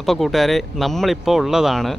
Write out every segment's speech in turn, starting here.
അപ്പോൾ കൂട്ടുകാരെ നമ്മളിപ്പോൾ ഉള്ളതാണ്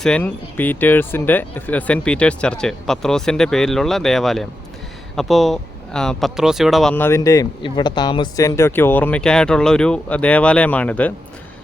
സെന്റ് പീറ്റേഴ്സിന്റെ സെന്റ് പീറ്റേഴ്സ് ചർച്ച് പത്രോസിന്റെ പേരിലുള്ള ദേവാലയം. അപ്പോൾ പത്രോസ് ഇവിടെ വന്നതിന്റെയും ഇവിടെ താമസിച്ചതിന്റെയും ഒക്കെ ഓർമ്മയ്ക്കായിട്ടുള്ള ഒരു ദേവാലയമാണിത്.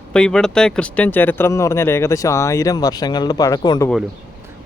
അപ്പോൾ ഇവിടുത്തെ ക്രിസ്ത്യൻ ചരിത്രം എന്ന് പറഞ്ഞാൽ ഏകദേശം ആയിരം വർഷങ്ങളുടെ പഴക്കമുണ്ട് പോലും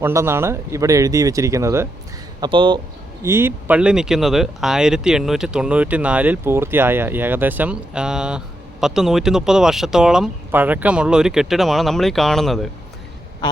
ഉണ്ടെന്നാണ് ഇവിടെ എഴുതി വെച്ചിരിക്കുന്നത്. അപ്പോൾ ഈ പള്ളി നിൽക്കുന്നത് ആയിരത്തി എണ്ണൂറ്റി തൊണ്ണൂറ്റി നാലിൽ പൂർത്തിയായ ഏകദേശം പത്ത് നൂറ്റി മുപ്പത് വർഷത്തോളം പഴക്കമുള്ള ഒരു കെട്ടിടമാണ് നമ്മൾ ഈ കാണുന്നത്.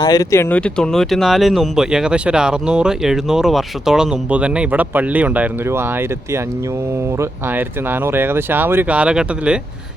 ആയിരത്തി എണ്ണൂറ്റി തൊണ്ണൂറ്റി നാലിന് മുമ്പ് ഏകദേശം ഒരു അറുന്നൂറ് എഴുന്നൂറ് വർഷത്തോളം മുമ്പ് തന്നെ ഇവിടെ പള്ളി ഉണ്ടായിരുന്നു. ഒരു ആയിരത്തി അഞ്ഞൂറ് ആയിരത്തി നാനൂറ് ഏകദേശം ആ ഒരു കാലഘട്ടത്തിൽ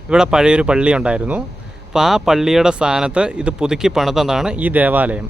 ഇവിടെ പഴയൊരു പള്ളി ഉണ്ടായിരുന്നു. അപ്പോൾ ആ പള്ളിയുടെ സ്ഥാനത്ത് ഇത് പുതുക്കി പണിതതാണ് ഈ ദേവാലയം.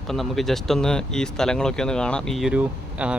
അപ്പം നമുക്ക് ജസ്റ്റ് ഒന്ന് ഈ സ്ഥലങ്ങളൊക്കെ ഒന്ന് കാണാം. ഈ ഒരു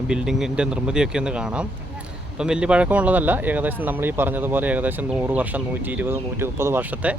ബിൽഡിങ്ങിന്റെ നിർമ്മിതിയൊക്കെ ഒന്ന് കാണാം. അപ്പം വലിയ പഴക്കമുള്ളതല്ല. ഏകദേശം നമ്മൾ ഈ പറഞ്ഞതുപോലെ ഏകദേശം നൂറ് വർഷം നൂറ്റി ഇരുപത് നൂറ്റി മുപ്പത് വർഷത്തെ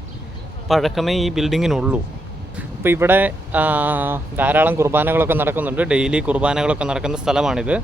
പഴക്കമേ ഈ ബിൽഡിങ്ങിനുള്ളൂ. അപ്പോൾ ഇവിടെ ധാരാളം കുർബാനകളൊക്കെ നടക്കുന്നുണ്ട്. ഡെയിലി കുർബാനകളൊക്കെ നടക്കുന്ന സ്ഥലമാണിത്.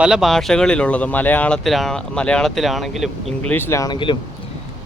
പല ഭാഷകളിലുള്ളത്. മലയാളത്തിലാണ് മലയാളത്തിലാണെങ്കിലും ഇംഗ്ലീഷിലാണെങ്കിലും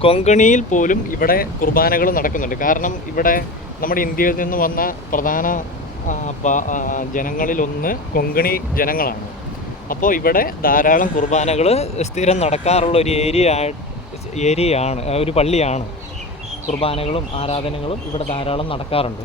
കൊങ്കണിയിൽ പോലും ഇവിടെ കുർബാനകൾ നടക്കുന്നുണ്ട്. കാരണം ഇവിടെ നമ്മുടെ ഇന്ത്യയിൽ നിന്ന് വന്ന പ്രധാന ജനങ്ങളിലൊന്ന് കൊങ്കണി ജനങ്ങളാണ്. അപ്പോൾ ഇവിടെ ധാരാളം കുർബാനകൾ സ്ഥിരം നടക്കാറുള്ള ഒരു ഏരിയ ഏരിയയാണ് ഒരു പള്ളിയാണ്. കുർബാനകളും ആരാധനകളും ഇവിടെ ധാരാളം നടക്കാറുണ്ട്.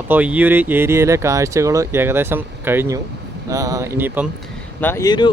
അപ്പോൾ ഈ ഒരു ഏരിയയിലെ കാഴ്ചകൾ ഏകദേശം കഴിഞ്ഞു. ഇനിയിപ്പം ഈ ഒരു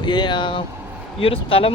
ഈ ഒരു സ്ഥലം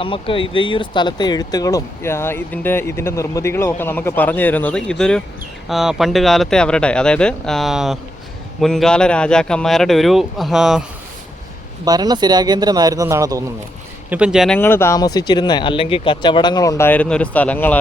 നമുക്ക് ഇത് ഈ ഒരു സ്ഥലത്തെ എഴുത്തുകളും ഇതിന്റെ ഇതിന്റെ നിർമ്മിതികളും ഒക്കെ നമുക്ക് പറഞ്ഞു തരുന്നത് ഇതൊരു പണ്ടുകാലത്തെ പണ്ട് കാലത്തെ അവരുടെ അതായത് മുൻകാല രാജാക്കന്മാരുടെ ഒരു ആ, ഭരണസ്ഥിരാകേന്ദ്രമായിരുന്നെന്നാണ് തോന്നുന്നത്. ഇപ്പം ജനങ്ങൾ താമസിച്ചിരുന്ന അല്ലെങ്കിൽ കച്ചവടങ്ങൾ ഉണ്ടായിരുന്ന ഒരു സ്ഥലങ്ങൾ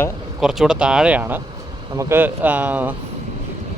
കുറച്ചുകൂടെ താഴെയാണ്. നമുക്ക്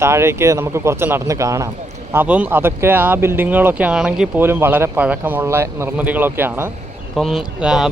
താഴേക്ക് നമുക്ക് കുറച്ച് നടന്ന് കാണാം. അപ്പം അതൊക്കെ ആ ബിൽഡിങ്ങുകളൊക്കെ ആണെങ്കിൽ പോലും വളരെ പഴക്കമുള്ള നിർമ്മിതികളൊക്കെയാണ്. ഇപ്പം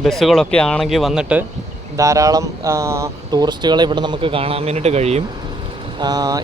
ബസ്സുകളൊക്കെ ആണെങ്കിൽ വന്നിട്ട് ധാരാളം ടൂറിസ്റ്റുകളെ ഇവിടെ നമുക്ക് കാണാൻ വേണ്ടിയിട്ട് കഴിയും.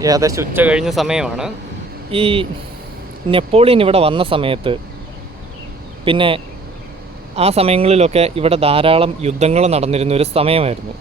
ഏകദേശം ഉച്ച കഴിഞ്ഞ സമയമാണ്. ഈ നെപ്പോളിയൻ ഇവിടെ വന്ന സമയത്ത് പിന്നെ ആ സമയങ്ങളിലൊക്കെ ഇവിടെ ധാരാളം യുദ്ധങ്ങൾ നടന്നിരുന്ന ഒരു സമയമായിരുന്നു.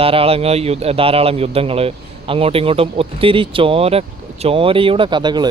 ധാരാളം ധാരാളം യുദ്ധങ്ങൾ. അങ്ങോട്ടും ഇങ്ങോട്ടും ഒത്തിരി ചോര ചോരയുടെ കഥകൾ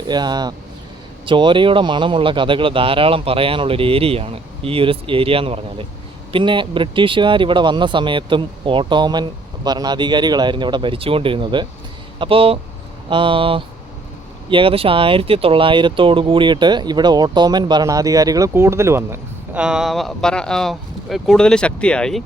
ചോരയുടെ മണമുള്ള കഥകൾ ധാരാളം പറയാനുള്ളൊരു ഏരിയയാണ് ഈ ഒരു ഏരിയ എന്ന് പറഞ്ഞാൽ പിന്നെ ബ്രിട്ടീഷുകാർ ഇവിടെ വന്ന സമയത്തും ഓട്ടോമൻ ഭരണാധികാരികളായിരുന്നു ഇവിടെ ഭരിച്ചുകൊണ്ടിരുന്നത്. അപ്പോൾ ഏകദേശം ആയിരത്തി തൊള്ളായിരത്തോട് കൂടിയിട്ട് ഇവിടെ ഓട്ടോമൻ ഭരണാധികാരികൾ കൂടുതൽ വന്ന് ഭര കൂടുതൽ ശക്തിയായി.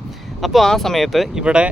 അപ്പോൾ ആ സമയത്ത് ഇവിടെ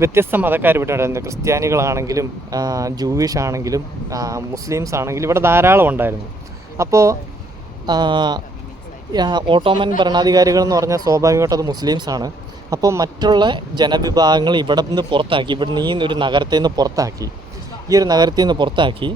വ്യത്യസ്ത മതക്കാർ ഇവിടെ ഉണ്ടായിരുന്നു ക്രിസ്ത്യാനികളാണെങ്കിലും ജൂയിഷ് ആണെങ്കിലും മുസ്ലിംസ് ആണെങ്കിലും ഇവിടെ ധാരാളം ഉണ്ടായിരുന്നു. അപ്പോൾ ഓട്ടോമൻ ഭരണാധികാരികൾ എന്ന് പറഞ്ഞാൽ സ്വാഭാവികമായിട്ടും അത് മുസ്ലിംസ് ആണ്. അപ്പോൾ മറ്റുള്ള ജനവിഭാഗങ്ങൾ ഇവിടെ നിന്ന് പുറത്താക്കി ഇവിടെ നിന്ന് ഈ ഒരു നഗരത്തിൽ നിന്ന് പുറത്താക്കി. ഈ ഒരു നഗരത്തിൽ നിന്ന് പുറത്താക്കി.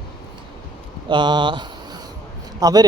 അവർ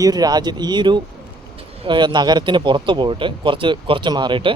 ഈ ഒരു രാജ്യ ഈ ഒരു നഗരത്തിന് പുറത്ത് പോയിട്ട് കുറച്ച് കുറച്ച് മാറിയിട്ട്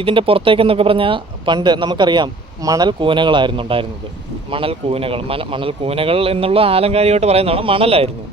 ഇതിന്റെ പുറത്തേക്കെന്നൊക്കെ പറഞ്ഞാൽ പണ്ട് നമുക്കറിയാം മണൽ കൂനകളായിരുന്നു ഉണ്ടായിരുന്നത്. മണൽ കൂനകൾ മണൽ കൂനകൾ എന്നുള്ള ആലങ്കാരികമായിട്ട് പറയുന്നതാണ് മണലായിരുന്നു.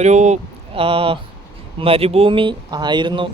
ഒരു മരുഭൂമി ആയിരുന്നു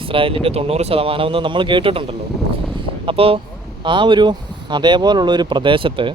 ഇസ്രായേലിന്റെ തൊണ്ണൂറ് ശതമാനം എന്ന് നമ്മൾ കേട്ടിട്ടുണ്ടല്ലോ. അപ്പോൾ ആ ഒരു അതേപോലുള്ള ഒരു പ്രദേശത്ത്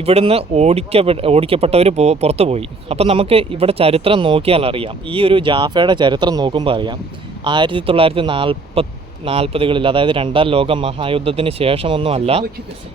ഇവിടുന്ന് ഓടിക്കപ്പെട്ട ഓടിക്കപ്പെട്ടവർ പോ പുറത്തു പോയി അപ്പം നമുക്ക് ഇവിടെ ചരിത്രം നോക്കിയാൽ അറിയാം. ഈ ഒരു ജാഫയുടെ ചരിത്രം നോക്കുമ്പോൾ അറിയാം. ആയിരത്തി തൊള്ളായിരത്തി നാൽപ്പത്തി നാൽപ്പതുകളിൽ അതായത് രണ്ടാം ലോക മഹായുദ്ധത്തിന് ശേഷമൊന്നുമല്ല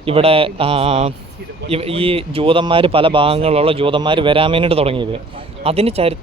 ഇവിടെ ഈ ജൂതന്മാർ പല ഭാഗങ്ങളിലുള്ള ജൂതന്മാർ വേണ്ടിയിട്ട് തുടങ്ങിയത്. അതിന് ചരി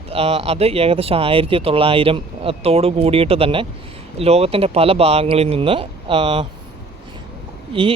അത് ഏകദേശം ആയിരത്തി തൊള്ളായിരത്തോട് കൂടിയിട്ട് തന്നെ ലോകത്തിന്റെ പല ഭാഗങ്ങളിൽ നിന്ന് ഈ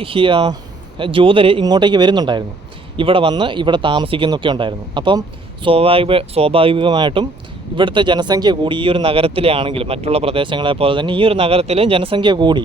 ജൂതർ ഇങ്ങോട്ടേക്ക് വരുന്നുണ്ടായിരുന്നു. ഇവിടെ വന്ന് ഇവിടെ താമസിക്കുന്നൊക്കെ ഉണ്ടായിരുന്നു. അപ്പം സ്വാഭാവിക സ്വാഭാവികമായിട്ടും ഇവിടുത്തെ ജനസംഖ്യ കൂടി ഈ ഒരു നഗരത്തിലെ ആണെങ്കിലും മറ്റുള്ള പ്രദേശങ്ങളെ പോലെ തന്നെ ഈ ഒരു നഗരത്തിലെയും ജനസംഖ്യ കൂടി.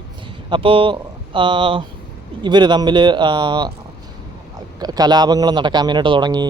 അപ്പോൾ ഇവർ തമ്മിൽ കലാപങ്ങൾ നടക്കാൻ വേണ്ടിയിട്ട് തുടങ്ങി.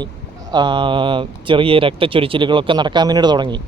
ചെറിയ രക്തച്ചൊരിച്ചിലുകളൊക്കെ നടക്കാൻ വേണ്ടിയിട്ട് തുടങ്ങി.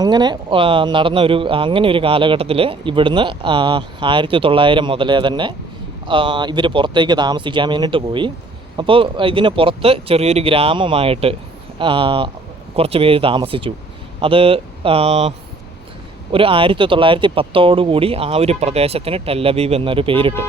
അങ്ങനെ നടന്ന ഒരു അങ്ങനെ ഒരു കാലഘട്ടത്തിൽ ഇവിടുന്ന് ആയിരത്തി തൊള്ളായിരം മുതലേ തന്നെ ഇവർ പുറത്തേക്ക് താമസിക്കാൻ വേണ്ടിയിട്ട് പോയി. അപ്പോൾ ഇതിന് പുറത്ത് ചെറിയൊരു ഗ്രാമമായിട്ട് കുറച്ച് പേര് താമസിച്ചു. അത് ഒരു ആയിരത്തി തൊള്ളായിരത്തി പത്തോടു കൂടി ആ ഒരു പ്രദേശത്തിന് ടെല്ലവീവ് എന്നൊരു പേരിട്ടു.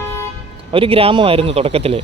ഒരു ഗ്രാമമായിരുന്നു തുടക്കത്തിൽ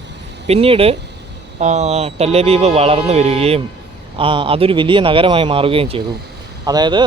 പിന്നീട് ടെല്ലവീവ് വളർന്നു വരികയും അതൊരു വലിയ നഗരമായി മാറുകയും ചെയ്തു. അതായത്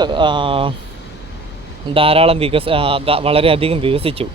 ധാരാളം വികസ വളരെയധികം വികസിച്ചു.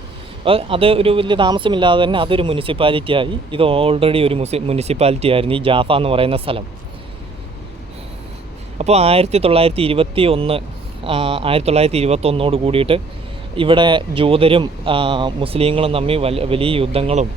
അത് ഒരു വലിയ താമസമില്ലാതെ തന്നെ അതൊരു മുനിസിപ്പാലിറ്റിയായി. ഇത് ഓൾറെഡി ഒരു മുസി മുനിസിപ്പാലിറ്റി ആയിരുന്നു ഈ ജാഫ എന്ന് പറയുന്ന സ്ഥലം. അപ്പോൾ ആയിരത്തി തൊള്ളായിരത്തി ഇരുപത്തി ഒന്ന് ആയിരത്തി തൊള്ളായിരത്തി ഇരുപത്തൊന്നോട് കൂടിയിട്ട് ഇവിടെ ജൂതരും മുസ്ലിങ്ങളും തമ്മിൽ വലിയ യുദ്ധങ്ങളും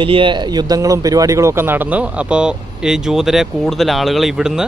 വലിയ യുദ്ധങ്ങളും പരിപാടികളും ഒക്കെ നടന്നു. അപ്പോൾ ഈ ജൂതരെ കൂടുതൽ ആളുകൾ ഇവിടുന്ന്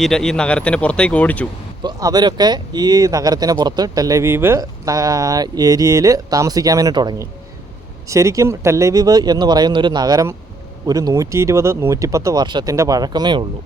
ഈ ഈ നഗരത്തിന് പുറത്തേക്ക് ഓടിച്ചു. അപ്പോൾ അവരൊക്കെ ഈ നഗരത്തിന് പുറത്ത് ടെല്ലവീവ് ഏരിയയിൽ താമസിക്കാൻ വേണ്ടി തുടങ്ങി. ശരിക്കും ടെല്ലവീവ് എന്ന് പറയുന്ന ഒരു നഗരം ഒരു നൂറ്റി ഇരുപത് നൂറ്റിപ്പത്ത് വർഷത്തിന്റെ പഴക്കമേ ഉള്ളൂ.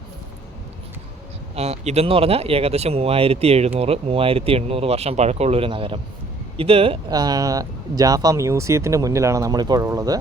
ഇതെന്ന് പറഞ്ഞാൽ ഏകദേശം മൂവായിരത്തി എഴുന്നൂറ് മൂവായിരത്തി എണ്ണൂറ് വർഷം പഴക്കമുള്ളൊരു നഗരം. ഇത് ജാഫ മ്യൂസിയത്തിന്റെ മുന്നിലാണ് നമ്മളിപ്പോഴുള്ളത്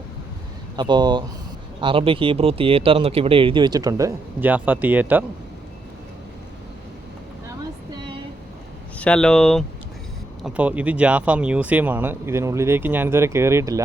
അപ്പോൾ അറബ് ഹീബ്രു തിയേറ്റർ എന്നൊക്കെ ഇവിടെ എഴുതി വെച്ചിട്ടുണ്ട്. ജാഫ തിയേറ്റർ. ഹലോ അപ്പോൾ ഇത് ജാഫ മ്യൂസിയമാണ്. ഇതിനുള്ളിലേക്ക് ഞാനിതുവരെ കയറിയിട്ടില്ല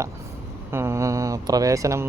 പ്രവേശനം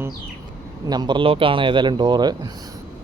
നമ്പർ ലോക്കാണ് ഏതായാലും ഡോറ്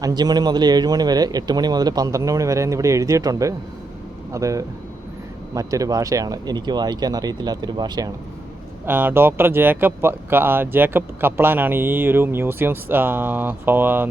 അഞ്ച് മണി മുതൽ ഏഴ് മണി വരെ എട്ട് മണി മുതൽ പന്ത്രണ്ട് മണി വരെ എന്നിവിടെ എഴുതിയിട്ടുണ്ട്. അത് മറ്റൊരു ഭാഷയാണ്. എനിക്ക് വായിക്കാൻ അറിയത്തില്ലാത്തൊരു ഭാഷയാണ്. ഡോക്ടർ ജേക്കബ് ജേക്കബ് കപ്ലാനാണ് ഈ ഒരു മ്യൂസിയം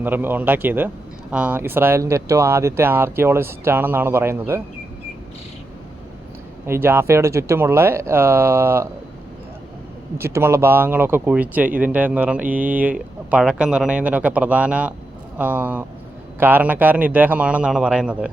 നിർമ്മി ഉണ്ടാക്കിയത്. ഇസ്രായേലിന്റെ ഏറ്റവും ആദ്യത്തെ ആർക്കിയോളജിസ്റ്റ് ആണെന്നാണ് പറയുന്നത്. ഈ ജാഫയുടെ ചുറ്റുമുള്ള ചുറ്റുമുള്ള ഭാഗങ്ങളൊക്കെ കുഴിച്ച് ഇതിന്റെ നിർ ഈ പഴക്കം നിർണയത്തിനൊക്കെ പ്രധാന കാരണക്കാരൻ ഇദ്ദേഹമാണെന്നാണ് പറയുന്നത്.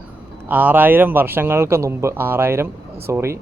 ആറായിരം വർഷങ്ങൾക്ക് മുമ്പ് ആറായിരം സോറി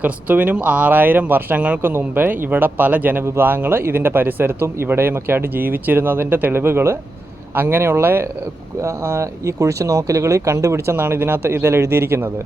ക്രിസ്തുവിനും ആറായിരം വർഷങ്ങൾക്ക് മുമ്പേ ഇവിടെ പല ജനവിഭാഗങ്ങൾ ഇതിന്റെ പരിസരത്തും ഇവിടെയുമൊക്കെ ആയിട്ട് ജീവിച്ചിരുന്നതിന്റെ തെളിവുകൾ അങ്ങനെയുള്ള ഈ കുഴിച്ചു നോക്കലുകളിൽ കണ്ടുപിടിച്ചെന്നാണ് ഇതിനകത്ത് ഇതിൽ എഴുതിയിരിക്കുന്നത്.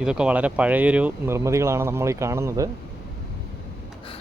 ഇതൊക്കെ വളരെ പഴയൊരു നിർമ്മിതികളാണ് നമ്മൾ ഈ കാണുന്നത്.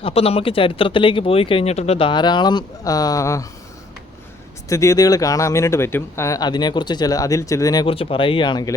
അപ്പോൾ നമുക്ക് ചരിത്രത്തിലേക്ക് പോയി കഴിഞ്ഞിട്ടുണ്ട്. ധാരാളം സ്ഥിതിഗതികൾ കാണാൻ വേണ്ടിയിട്ട് പറ്റും. അതിനെക്കുറിച്ച് ചില അതിൽ ചിലതിനെക്കുറിച്ച് പറയുകയാണെങ്കിൽ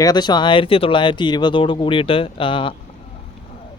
ഏകദേശം ആയിരത്തി തൊള്ളായിരത്തി ഇരുപതോട് കൂടിയിട്ട്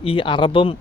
ഈ അറബും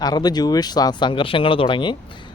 അറബ് ജൂയിഷ് സംഘർഷങ്ങൾ തുടങ്ങി.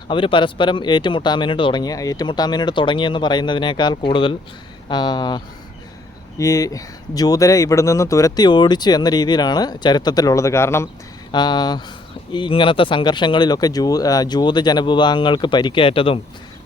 അവർ പരസ്പരം ഏറ്റുമുട്ടാൻ വേണ്ടിയിട്ട് തുടങ്ങി. ഏറ്റുമുട്ടാൻ വേണ്ടിയിട്ട് തുടങ്ങി എന്ന് പറയുന്നതിനേക്കാൾ കൂടുതൽ ഈ ജൂതരെ ഇവിടെ നിന്ന് തുരത്തി ഓടിച്ചു എന്ന രീതിയിലാണ് ചരിത്രത്തിലുള്ളത്. കാരണം ഇങ്ങനത്തെ സംഘർഷങ്ങളിലൊക്കെ ജൂ ജൂത ജനവിഭാഗങ്ങൾക്ക് പരിക്കേറ്റതും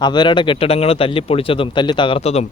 അവരുടെ കെട്ടിടങ്ങൾ തല്ലിപ്പൊളിച്ചതും തല്ലി തകർത്തതും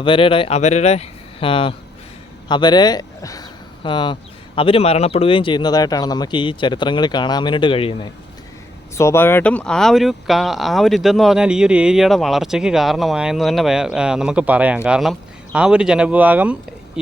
അവരുടെ അവരുടെ അവരെ അവർ മരണപ്പെടുകയും ചെയ്യുന്നതായിട്ടാണ് നമുക്ക് ഈ ചരിത്രങ്ങളിൽ കാണാൻ വേണ്ടിയിട്ട് കഴിയുന്നത്. സ്വാഭാവികമായിട്ടും ആ ഒരു ആ ഒരു ഇതെന്ന് പറഞ്ഞാൽ ഈ ഒരു ഏരിയയുടെ വളർച്ചയ്ക്ക് കാരണമായെന്ന് തന്നെ നമുക്ക് പറയാം. കാരണം ആ ഒരു ജനവിഭാഗം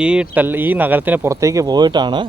ഈ ടൽ ഈ നഗരത്തിന് പുറത്തേക്ക് പോയിട്ടാണ്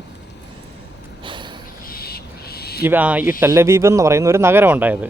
ഇവ ഈ ടെല്ലവീവ് എന്ന് പറയുന്ന ഒരു നഗരം ഉണ്ടായത്.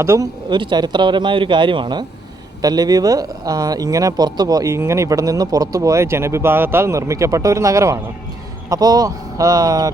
അതും ഒരു ചരിത്രപരമായ ഒരു കാര്യമാണ്. ടെല്ലവീവ് ഇങ്ങനെ പുറത്ത് പോ ഇങ്ങനെ ഇവിടെ നിന്ന് പുറത്തു പോയ ജനവിഭാഗത്താൽ നിർമ്മിക്കപ്പെട്ട ഒരു നഗരമാണ്. അപ്പോൾ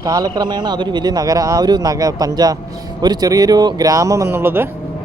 കാലക്രമേണ അതൊരു വലിയ നഗര ആ ഒരു നഗ പഞ്ച ഒരു ചെറിയൊരു ഗ്രാമം എന്നുള്ളത്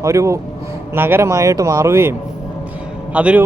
ഒരു നഗരമായിട്ട് മാറുകയും അതൊരു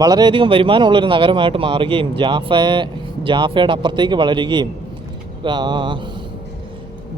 വളരെയധികം വരുമാനമുള്ളൊരു നഗരമായിട്ട് മാറുകയും ജാഫയെ ജാഫയുടെ അപ്പുറത്തേക്ക് വളരുകയും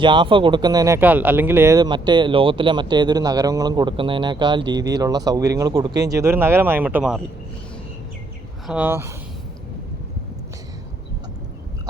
ജാഫ കൊടുക്കുന്നതിനേക്കാൾ അല്ലെങ്കിൽ ഏത് മറ്റേ ലോകത്തിലെ മറ്റേതൊരു നഗരങ്ങളും കൊടുക്കുന്നതിനേക്കാൾ രീതിയിലുള്ള സൗകര്യങ്ങൾ കൊടുക്കുകയും ചെയ്ത ഒരു നഗരമായി മട്ട് മാറി.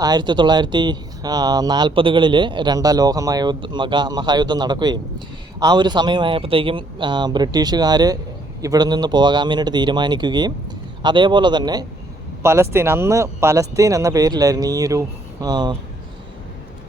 ആയിരത്തി തൊള്ളായിരത്തി നാൽപ്പതുകളിൽ രണ്ടാം ലോക മഹാ മഹായുദ്ധം നടക്കുകയും ആ ഒരു സമയമായപ്പോഴത്തേക്കും ബ്രിട്ടീഷുകാർ ഇവിടെ നിന്ന് പോകാൻ വേണ്ടിയിട്ട് തീരുമാനിക്കുകയും അതേപോലെ തന്നെ പലസ്തീൻ അന്ന് പലസ്തീൻ എന്ന പേരിലായിരുന്നു ഈ ഒരു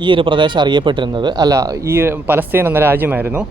ഈ ഒരു പ്രദേശം അറിയപ്പെട്ടിരുന്നത്. അല്ല ഈ പലസ്തീൻ എന്ന രാജ്യമായിരുന്നു.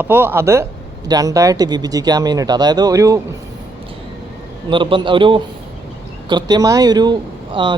അപ്പോൾ അത് രണ്ടായിട്ട് വിഭജിക്കാൻ വേണ്ടിയിട്ട് അതായത് ഒരു നിർബന്ധ ഒരു കൃത്യമായ ഒരു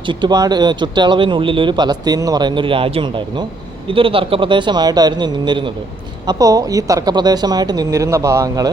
ചുറ്റുപാട് ചുറ്റളവിനുള്ളിൽ ഒരു പലസ്തീൻ എന്ന് പറയുന്ന ഒരു രാജ്യമുണ്ടായിരുന്നു. ഇതൊരു തർക്കപ്രദേശമായിട്ടായിരുന്നു നിന്നിരുന്നത്. അപ്പോൾ ഈ തർക്കപ്രദേശമായിട്ട് നിന്നിരുന്ന ഭാഗങ്ങൾ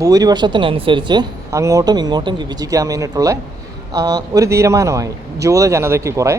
ഭൂരിപക്ഷത്തിനനുസരിച്ച് അങ്ങോട്ടും ഇങ്ങോട്ടും വിഭജിക്കാൻ വേണ്ടിയിട്ടുള്ള ഒരു തീരുമാനമായി. ജൂത ജനതയ്ക്ക് കുറേ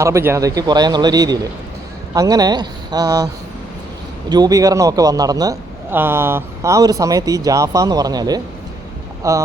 അറബ് ജനതയ്ക്ക് കുറേ എന്നുള്ള രീതിയിൽ. അങ്ങനെ രൂപീകരണമൊക്കെ വന്നടന്ന് ആ, ഒരു സമയത്ത് ഈ ജാഫ എന്ന് പറഞ്ഞാൽ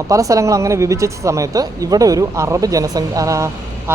പല സ്ഥലങ്ങളും അങ്ങനെ വിഭജിച്ച സമയത്ത് ഇവിടെ ഒരു അറബ് ജനസംഖ്യ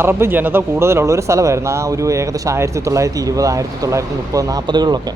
അറബ് ജനത കൂടുതലുള്ള ഒരു സ്ഥലമായിരുന്നു. ആ ഒരു ഏകദേശം ആയിരത്തി തൊള്ളായിരത്തി ഇരുപത് ആയിരത്തി തൊള്ളായിരത്തി മുപ്പത് നാൽപ്പതുകളിലൊക്കെ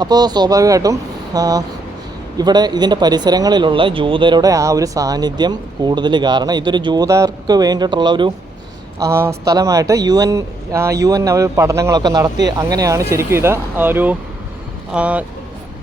അപ്പോൾ സ്വാഭാവികമായിട്ടും ഇവിടെ ഇതിന്റെ പരിസരങ്ങളിലുള്ള ജൂതരുടെ ആ ഒരു സാന്നിധ്യം കൂടുതൽ കാരണം. ഇതൊരു ജൂതർക്ക് വേണ്ടിയിട്ടുള്ള ഒരു സ്ഥലമായിട്ട് യു എൻ യു എൻ അവർ പഠനങ്ങളൊക്കെ നടത്തി അങ്ങനെയാണ് ശരിക്കും ഇത് ഒരു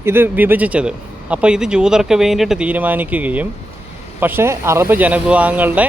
ഇത് വിഭജിച്ചത്. അപ്പോൾ ഇത് ജൂതർക്ക് വേണ്ടിയിട്ട് തീരുമാനിക്കുകയും പക്ഷേ അറബ് ജനവിഭാഗങ്ങളുടെ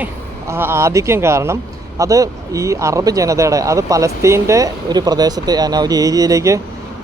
ആധിക്യം കാരണം അത് ഈ അറബ് ജനതയുടെ അത് പലസ്തീന്റെ ഒരു പ്രദേശത്തെ ഒരു ഏരിയയിലേക്ക്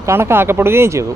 കണക്കാക്കപ്പെടുകയും ചെയ്തു.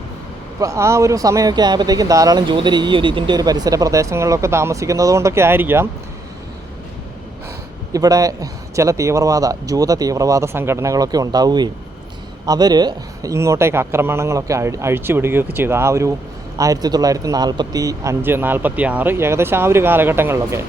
അപ്പോൾ ആ ഒരു സമയമൊക്കെ ആയപ്പോഴത്തേക്കും ധാരാളം ജ്യോതിർ ഈ ഒരു ഇതിന്റെ ഒരു പരിസര പ്രദേശങ്ങളിലൊക്കെ താമസിക്കുന്നത് കൊണ്ടൊക്കെ ആയിരിക്കാം. ഇവിടെ ചില തീവ്രവാദ ജൂത തീവ്രവാദ സംഘടനകളൊക്കെ ഉണ്ടാവുകയും അവർ ഇങ്ങോട്ടേക്ക് ആക്രമണങ്ങളൊക്കെ അഴി അഴിച്ചു വിടുകയൊക്കെ ചെയ്തു. ആ ഒരു ആയിരത്തി തൊള്ളായിരത്തി നാൽപ്പത്തി അഞ്ച് നാൽപ്പത്തി ആറ് ഏകദേശം ആ ഒരു കാലഘട്ടങ്ങളിലൊക്കെ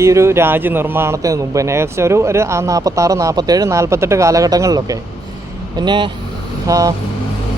ഈ ഒരു രാജ്യ നിർമ്മാണത്തിന് മുമ്പ് തന്നെ ഏകദേശം ഒരു ഒരു ആ നാൽപ്പത്താറ് നാൽപ്പത്തേഴ് നാൽപ്പത്തെട്ട് കാലഘട്ടങ്ങളിലൊക്കെ പിന്നെ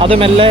അത് മെല്ലെ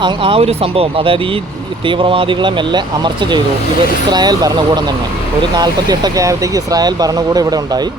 ആ, ഒരു സംഭവം അതായത് ഈ തീവ്രവാദികളെ മെല്ലെ അമർച്ച ചെയ്തു. ഇത് ഇസ്രായേൽ ഭരണകൂടം തന്നെ. ഒരു നാൽപ്പത്തി എട്ടൊക്കെ ആയപ്പോഴത്തേക്ക് ഇസ്രായേൽ ഭരണകൂടം ഇവിടെ ഉണ്ടായി.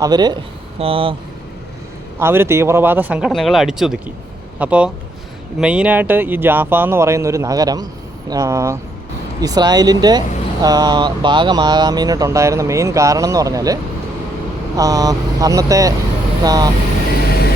അവർ അവർ തീവ്രവാദ സംഘടനകളെ അടിച്ചൊതുക്കി. അപ്പോൾ മെയിനായിട്ട് ഈ ജാഫ എന്ന് പറയുന്ന ഒരു നഗരം ഇസ്രായേലിന്റെ ഭാഗമാകാൻ മെയിൻ കാരണം എന്ന് പറഞ്ഞാൽ അന്നത്തെ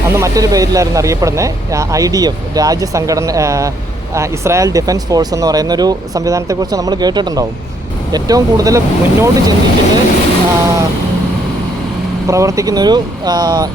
അന്ന് മറ്റൊരു പേരിലായിരുന്നു അറിയപ്പെടുന്നത്. ഐ ഡി എഫ് രാജ്യസംഘടന ആ, ആ, ഇസ്രായേൽ ഡിഫൻസ് ഫോഴ്സ് എന്ന് പറയുന്ന ഒരു സംവിധാനത്തെക്കുറിച്ച് നമ്മൾ കേട്ടിട്ടുണ്ടാവും. ഏറ്റവും കൂടുതൽ മുന്നോട്ട് ചിന്തിച്ചിട്ട് പ്രവർത്തിക്കുന്നൊരു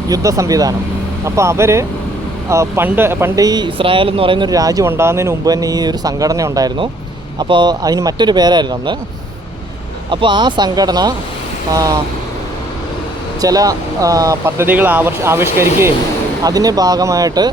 യുദ്ധ സംവിധാനം. അപ്പോൾ അവർ പണ്ട് പണ്ട് ഈ ഇസ്രായേൽ എന്ന് പറയുന്ന ഒരു രാജ്യം ഉണ്ടാകുന്നതിന് മുമ്പ് തന്നെ ഈ ഒരു സംഘടന ഉണ്ടായിരുന്നു. അപ്പോൾ അതിന് മറ്റൊരു പേരായിരുന്നു അന്ന്. അപ്പോൾ ആ സംഘടന ചില പദ്ധതികൾ ആവിഷ്കരിക്കുകയും അതിന്റെ ഭാഗമായിട്ട്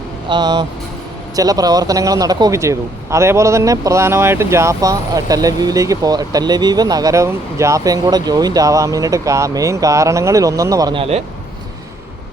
ചില പ്രവർത്തനങ്ങൾ നടക്കുകയൊക്കെ ചെയ്തു. അതേപോലെ തന്നെ പ്രധാനമായിട്ട് ജാഫ ടെല്ലവീവിലേക്ക് പോ ടെല്ലവീവ് നഗരവും ജാഫയും കൂടെ ജോയിന്റ് ആവാൻ വേണ്ടിയിട്ട് കാ മെയിൻ കാരണങ്ങളിൽ ഒന്നെന്ന് പറഞ്ഞാൽ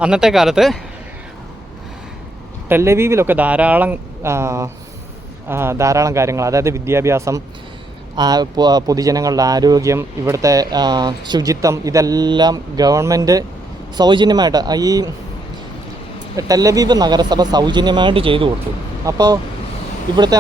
അന്നത്തെ കാലത്ത് ടെല്ലവീവിലൊക്കെ ധാരാളം ധാരാളം കാര്യങ്ങൾ അതായത് വിദ്യാഭ്യാസം പൊതുജനങ്ങളുടെ ആരോഗ്യം ഇവിടുത്തെ ശുചിത്വം ഇതെല്ലാം ഗവൺമെന്റ് സൗജന്യമായിട്ട് ഈ ടെല്ലവീവ് നഗരസഭ സൗജന്യമായിട്ട് ചെയ്തു കൊടുത്തു. അപ്പോൾ ഇവിടുത്തെ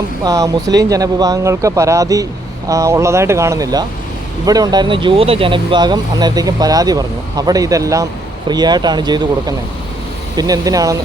മുസ്ലിം ജനവിഭാഗങ്ങൾക്ക് പരാതി ഉള്ളതായിട്ട് കാണുന്നില്ല. ഇവിടെ ഉണ്ടായിരുന്ന ജൂത ജനവിഭാഗം അന്നേരത്തേക്കും പരാതി പറഞ്ഞു. അവിടെ ഇതെല്ലാം ഫ്രീ ആയിട്ടാണ് ചെയ്തു കൊടുക്കുന്നത്. പിന്നെ എന്തിനാണ്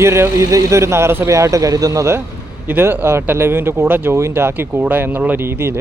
ഈ ഒരു ഇത് ഇതൊരു നഗരസഭയായിട്ട് കരുതുന്നത് ഇത് ടെലവീവിന്റെ കൂടെ ജോയിന്റ് ആക്കി കൂടെ എന്നുള്ള രീതിയിൽ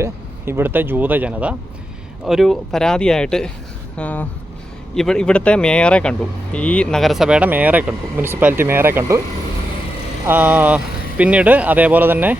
ഇവിടുത്തെ ജൂത ജനത ഒരു പരാതിയായിട്ട് ഇവ ഇവിടുത്തെ മേയറെ കണ്ടു. ഈ നഗരസഭയുടെ മേയറെ കണ്ടു. മുനിസിപ്പാലിറ്റി മേയറെ കണ്ടു. പിന്നീട് അതേപോലെ തന്നെ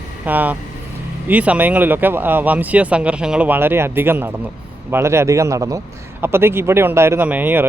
ഈ സമയങ്ങളിലൊക്കെ വംശീയ സംഘർഷങ്ങൾ വളരെയധികം നടന്നു. വളരെയധികം നടന്നു. അപ്പോഴത്തേക്ക് ഇവിടെ ഉണ്ടായിരുന്ന മേയർ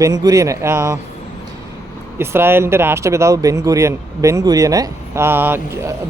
ബെൻഗുരിയനെ ഇസ്രായേലിന്റെ രാഷ്ട്രപിതാവ് ബെൻഗുരിയൻ ബെൻഗുരിയനെ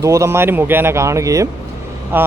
ദൂതന്മാർ മുഖേന കാണുകയും ആ,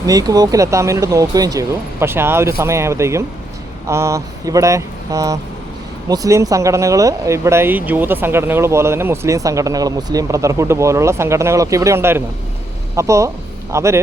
ആ, നീക്കുപോക്കിലെത്താൻ വേണ്ടിയിട്ട് നോക്കുകയും ചെയ്തു. പക്ഷേ ആ ഒരു സമയമായപ്പോഴത്തേക്കും ഇവിടെ മുസ്ലിം സംഘടനകൾ ഇവിടെ ഈ ജൂത സംഘടനകൾ പോലെ തന്നെ മുസ്ലിം സംഘടനകൾ മുസ്ലിം ബ്രദർഹുഡ് പോലുള്ള സംഘടനകളൊക്കെ ഇവിടെ ഉണ്ടായിരുന്നു. അപ്പോൾ അവർ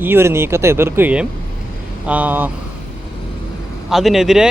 ഈ ഒരു നീക്കത്തെ എതിർക്കുകയും അതിനെതിരെ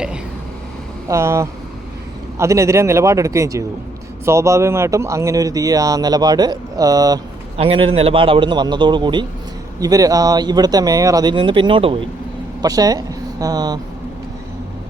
അതിനെതിരെ നിലപാടെടുക്കുകയും ചെയ്തു. സ്വാഭാവികമായിട്ടും അങ്ങനെ ഒരു നിലപാട് അങ്ങനെ ഒരു നിലപാട് അവിടുന്ന് വന്നതോടുകൂടി ഇവർ ഇവിടുത്തെ മേയർ അതിൽ നിന്ന് പിന്നോട്ട് പോയി. പക്ഷേ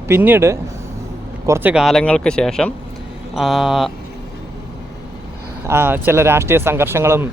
പിന്നീട് കുറച്ച് കാലങ്ങൾക്ക് ശേഷം ചില രാഷ്ട്രീയ സംഘർഷങ്ങളും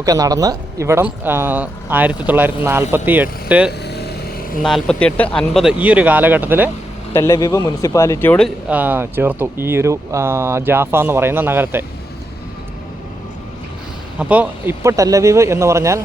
ഒക്കെ നടന്ന് ഇവിടം ആയിരത്തി തൊള്ളായിരത്തി നാൽപ്പത്തി എട്ട് നാൽപ്പത്തിയെട്ട് അൻപത് ഈ ഒരു കാലഘട്ടത്തിൽ ടെല്ലവീവ് മുനിസിപ്പാലിറ്റിയോട് ചേർത്തു ഈ ഒരു ജാഫ എന്ന് പറയുന്ന നഗരത്തെ. അപ്പോൾ ഇപ്പോൾ ടെല്ലവീവ് എന്ന് പറഞ്ഞാൽ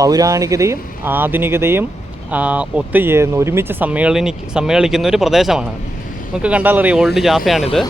പൗരാണികതയും ആധുനികതയും ഒത്തുചേർന്ന് ഒരുമിച്ച് സമ്മേളനി സമ്മേളിക്കുന്ന ഒരു പ്രദേശമാണ്. നമുക്ക് കണ്ടാൽ അറിയാം ഓൾഡ് ജാഫയാണിത്.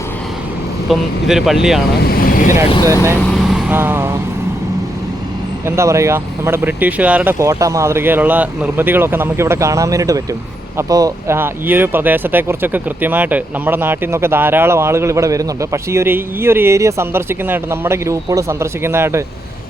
ഇപ്പം ഇതൊരു പള്ളിയാണ്. ഇതിനടുത്ത് തന്നെ എന്താ പറയുക നമ്മുടെ ബ്രിട്ടീഷുകാരുടെ കോട്ട മാതൃകയിലുള്ള നിർമ്മിതികളൊക്കെ നമുക്കിവിടെ കാണാൻ വേണ്ടിയിട്ട് പറ്റും. അപ്പോൾ ഈ ഒരു പ്രദേശത്തെക്കുറിച്ചൊക്കെ കൃത്യമായിട്ട് നമ്മുടെ നാട്ടിൽ നിന്നൊക്കെ ധാരാളം ആളുകൾ ഇവിടെ വരുന്നുണ്ട്. പക്ഷേ ഈ ഒരു ഈ ഒരു ഏരിയ സന്ദർശിക്കുന്നതായിട്ട് നമ്മുടെ ഗ്രൂപ്പുകൾ സന്ദർശിക്കുന്നതായിട്ട്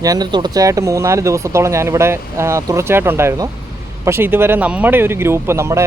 ഞാനൊരു തുടർച്ചയായിട്ട് മൂന്നാൽ ദിവസത്തോളം ഞാനിവിടെ തുടർച്ചയായിട്ടുണ്ടായിരുന്നു. പക്ഷേ ഇതുവരെ നമ്മുടെ ഒരു ഗ്രൂപ്പ് നമ്മുടെ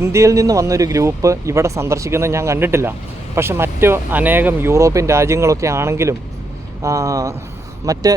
ഇന്ത്യയിൽ നിന്ന് വന്നൊരു ഗ്രൂപ്പ് ഇവിടെ സന്ദർശിക്കുന്നത് ഞാൻ കണ്ടിട്ടില്ല. പക്ഷെ മറ്റ് അനേകം യൂറോപ്യൻ രാജ്യങ്ങളൊക്കെ ആണെങ്കിലും മറ്റ്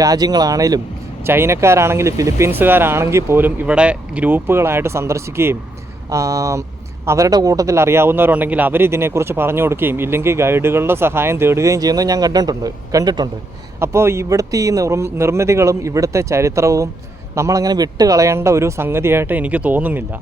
രാജ്യങ്ങളാണേലും ചൈനക്കാരാണെങ്കിലും ഫിലിപ്പീൻസുകാരാണെങ്കിൽ പോലും ഇവിടെ ഗ്രൂപ്പുകളായിട്ട് സന്ദർശിക്കുകയും അവരുടെ കൂട്ടത്തിൽ അറിയാവുന്നവരുണ്ടെങ്കിൽ അവർ ഇതിനെക്കുറിച്ച് പറഞ്ഞു കൊടുക്കുകയും ഇല്ലെങ്കിൽ ഗൈഡുകളുടെ സഹായം തേടുകയും ചെയ്യുന്നത് ഞാൻ കണ്ടിട്ടുണ്ട് കണ്ടിട്ടുണ്ട്. അപ്പോൾ ഇവിടുത്തെ ഈ നിർ നിർമ്മിതികളും ഇവിടുത്തെ ചരിത്രവും നമ്മളങ്ങനെ വിട്ട് കളയേണ്ട ഒരു സംഗതിയായിട്ട് എനിക്ക് തോന്നുന്നില്ല.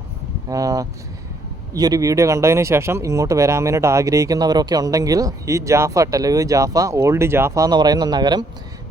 ഈ ഒരു വീഡിയോ കണ്ടതിന് ശേഷം ഇങ്ങോട്ട് വരാൻ വേണ്ടിയിട്ട് ആഗ്രഹിക്കുന്നവരൊക്കെ ഉണ്ടെങ്കിൽ ഈ ജാഫ ടെലവ് ജാഫ ഓൾഡ് ജാഫ എന്ന് പറയുന്ന നഗരം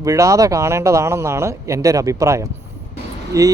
വിടാതെ കാണേണ്ടതാണെന്നാണ് എന്റെ ഒരു അഭിപ്രായം. ഈ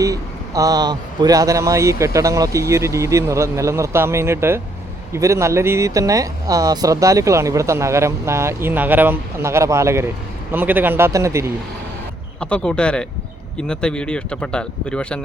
പുരാതനമായ ഈ കെട്ടിടങ്ങളൊക്കെ ഈ ഒരു രീതി നിറ നിലനിർത്താൻ വേണ്ടിയിട്ട് ഇവർ നല്ല രീതിയിൽ തന്നെ ശ്രദ്ധാലുക്കളാണ് ഇവിടുത്തെ നഗരം ഈ നഗരം നഗരപാലകർ നമുക്കിത് കണ്ടാൽ തന്നെ തിരിയും. അപ്പോൾ കൂട്ടുകാരെ ഇന്നത്തെ വീഡിയോ ഇഷ്ടപ്പെട്ടാൽ ഒരുപക്ഷെ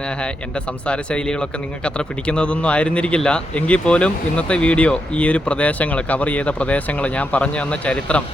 എന്റെ സംസാര ശൈലികളൊക്കെ നിങ്ങൾക്ക് അത്ര പിടിക്കുന്നതൊന്നും ആയിരുന്നിരിക്കില്ല. എങ്കിൽ പോലും ഇന്നത്തെ വീഡിയോ ഈ ഒരു പ്രദേശങ്ങൾ കവർ ചെയ്ത പ്രദേശങ്ങൾ ഞാൻ പറഞ്ഞു തന്ന ചരിത്രം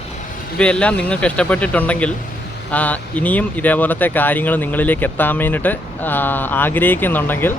ഇവയെല്ലാം നിങ്ങൾക്ക് ഇഷ്ടപ്പെട്ടിട്ടുണ്ടെങ്കിൽ ഇനിയും ഇതേപോലത്തെ കാര്യങ്ങൾ നിങ്ങളിലേക്ക് എത്താൻ വേണ്ടിയിട്ട് ആഗ്രഹിക്കുന്നുണ്ടെങ്കിൽ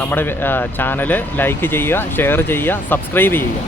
നമ്മുടെ ചാനൽ ലൈക്ക് ചെയ്യുക ഷെയർ ചെയ്യുക സബ്സ്ക്രൈബ് ചെയ്യുക.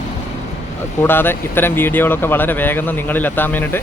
കൂടാതെ ഇത്തരം വീഡിയോകളൊക്കെ വളരെ വേഗം നിങ്ങളിൽ എത്താൻ വേണ്ടിയിട്ട്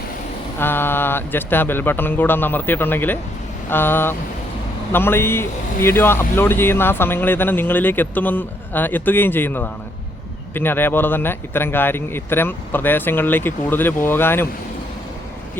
ജസ്റ്റ് ആ ബെൽ ബട്ടണും കൂടെ അമർത്തിയിട്ടുണ്ടെങ്കിൽ നമ്മൾ ഈ വീഡിയോ അപ്ലോഡ് ചെയ്യുന്ന ആ സമയങ്ങളിൽ തന്നെ നിങ്ങളിലേക്ക് എത്തുമെന്ന് എത്തുകയും ചെയ്യുന്നതാണ്. പിന്നെ അതേപോലെ തന്നെ ഇത്തരം കാര്യം ഇത്തരം പ്രദേശങ്ങളിലേക്ക് കൂടുതൽ പോകാനും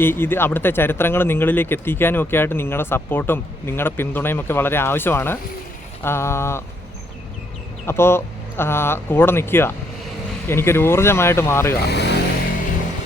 ഈ ഇത് അവിടുത്തെ ചരിത്രങ്ങൾ നിങ്ങളിലേക്ക് എത്തിക്കാനും ഒക്കെ ആയിട്ട് നിങ്ങളുടെ സപ്പോർട്ടും നിങ്ങളുടെ പിന്തുണയും ഒക്കെ വളരെ ആവശ്യമാണ്. അപ്പോൾ കൂടെ നിൽക്കുക. എനിക്കൊരു ഊർജമായിട്ട് മാറുക.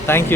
താങ്ക്